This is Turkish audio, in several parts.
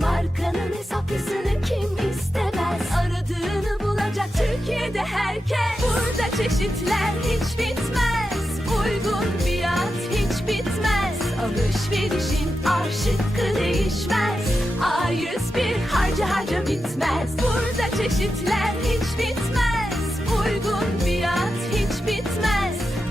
Markanın hesaplısını kim istemez? Aradığını bulacak Türkiye'de herkes. Burada çeşitler hiç bitmez. Uygun fiyat hiç bitmez. Alışverişin aşıkkı değişmez. A101 harca harca bitmez. Burada çeşitler hiç bitmez. Uygun fiyat hiç bitmez.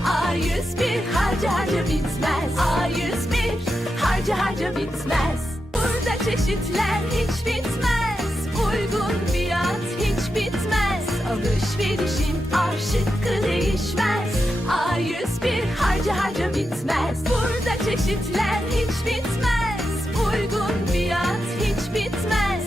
A101 harca harca bitmez. A101 harca harca bitmez. Burada çeşitler hiç bitmez. Uygun fiyat hiç bitmez. Alışverişin aşıkkı değişmez. A101 harca harca bitmez. Burada çeşitler hiç bitmez. Uygun fiyat hiç bitmez.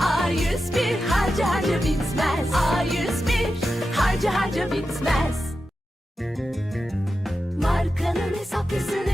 A101 harca harca bitmez. A101 harca harca bitmez. Markanın hesaplısını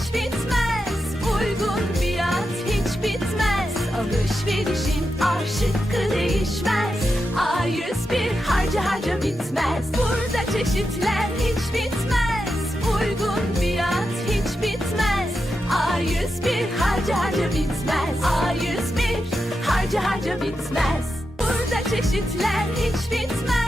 hiç bitmez. Uygun fiyat hiç bitmez. Alışverişin aşıkkı değişmez. A101 harca harca bitmez. Burada çeşitler hiç bitmez. Uygun fiyat hiç bitmez. A101 harca harca bitmez. A101 harca harca bitmez. Burada çeşitler hiç bitmez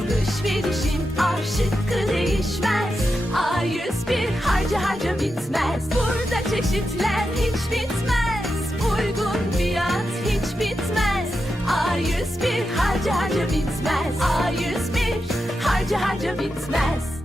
Alışverişin aşıkkı değişmez. A101 harca harca bitmez. Burada çeşitler hiç bitmez. Uygun fiyat hiç bitmez. A101 harca harca bitmez. A101 harca harca bitmez.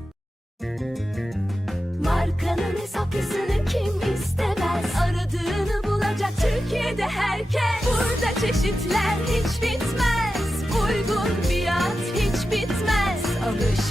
Markanın hesaplısını kim istemez? Aradığını bulacak Türkiye'de herkes. Burada çeşitler hiç bitmez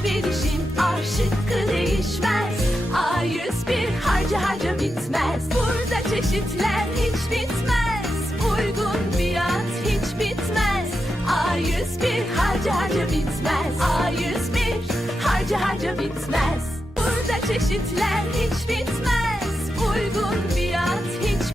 Alışverişin aşıkkı değişmez. A101 harca harca bitmez. Burada çeşitler hiç bitmez. Uygun fiyat hiç bitmez. A101 harca harca bitmez. A101 harca harca bitmez. Burada çeşitler hiç bitmez. Uygun